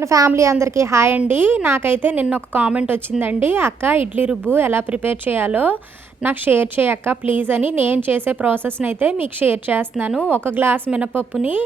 మన ఫ్యామిలీ అందరికీ హాయ్ అండి. నాకైతే నిన్న ఒక కామెంట్ వచ్చిందండి. అక్క ఇడ్లీ రుబ్బు ఎలా ప్రిపేర్ చేయాలో నాకు షేర్ చేయక్క ప్లీజ్ అని. నేను చేసే ప్రాసెస్ని అయితే మీకు షేర్ చేస్తున్నాను. ఒక గ్లాస్ మినపప్పుని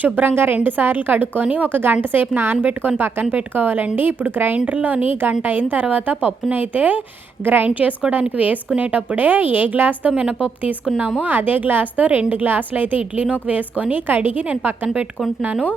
శుభ్రంగా రెండు సార్లు కడుక్కొని ఒక గంట సేపు నానబెట్టుకొని పక్కన పెట్టుకోవాలండి. ఇప్పుడు గ్రైండర్లోని గంట అయిన తర్వాత పప్పునైతే గ్రైండ్ చేసుకోవడానికి వేసుకునేటప్పుడే ఏ గ్లాస్తో మినపప్పు తీసుకున్నామో అదే గ్లాస్తో రెండు గ్లాసులు అయితే ఇడ్లీ నూక వేసుకొని కడిగి నేను పక్కన పెట్టుకుంటున్నాను.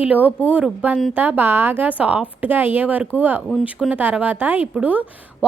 ఈ లోపు రుబ్బంతా బాగా సాఫ్ట్గా అయ్యే వరకు ఉంచుకున్న తర్వాత ఇప్పుడు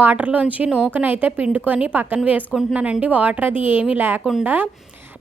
వాటర్లోంచి నూకనైతే పిండుకొని పక్కన వేసుకుంటున్నానండి. వాటర్ అది ఏమీ లేకుండా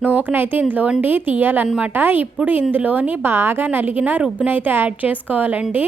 నూకనైతే ఇందులోండి తీయాలన్నమాట. ఇప్పుడు ఇందులోని బాగా నలిగిన రుబ్బునైతే యాడ్ చేసుకోవాలండి.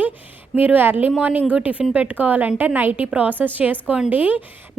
మీరు ఎర్లీ మార్నింగ్ టిఫిన్ పెట్టుకోవాలంటే నైట్ ప్రాసెస్ చేసుకోండి.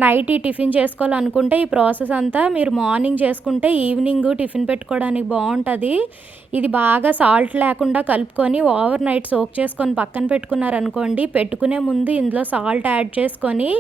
నైట్ టిఫిన్ చేసుకోవాలనుకుంటే ఈ ప్రాసెస్ అంతా మీరు మార్నింగ్ చేసుకుంటే ఈవినింగ్ టిఫిన్ పెట్టుకోవడానికి బాగుంటుంది. ఇది బాగా సాల్ట్ లేకుండా కలుపుకొని ఓవర్ నైట్ సోక్ చేసుకొని పక్కన పెట్టుకున్నారనుకోండి పెట్టుకునే ముందు ఇందులో సాల్ట్ యాడ్ చేసుకొని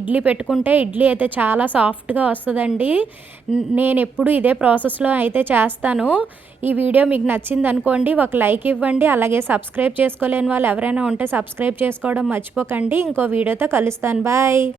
ఇడ్లీ పెట్టుకుంటే ఇడ్లీ అయితే చాలా సాఫ్ట్గా వస్తుందండి. నేను ఎప్పుడు ఇదే ప్రాసెస్ ప్రాసెస్లో అయితే చేస్తాను. ఈ వీడియో మీకు నచ్చింది అనుకోండి ఒక లైక్ ఇవ్వండి అలాగే సబ్స్క్రైబ్ చేసుకోలేని వాళ్ళు ఎవరైనా ఉంటే సబ్స్క్రైబ్ చేసుకోవడం మర్చిపోకండి. ఇంకో వీడియోతో కలుస్తాను. బాయ్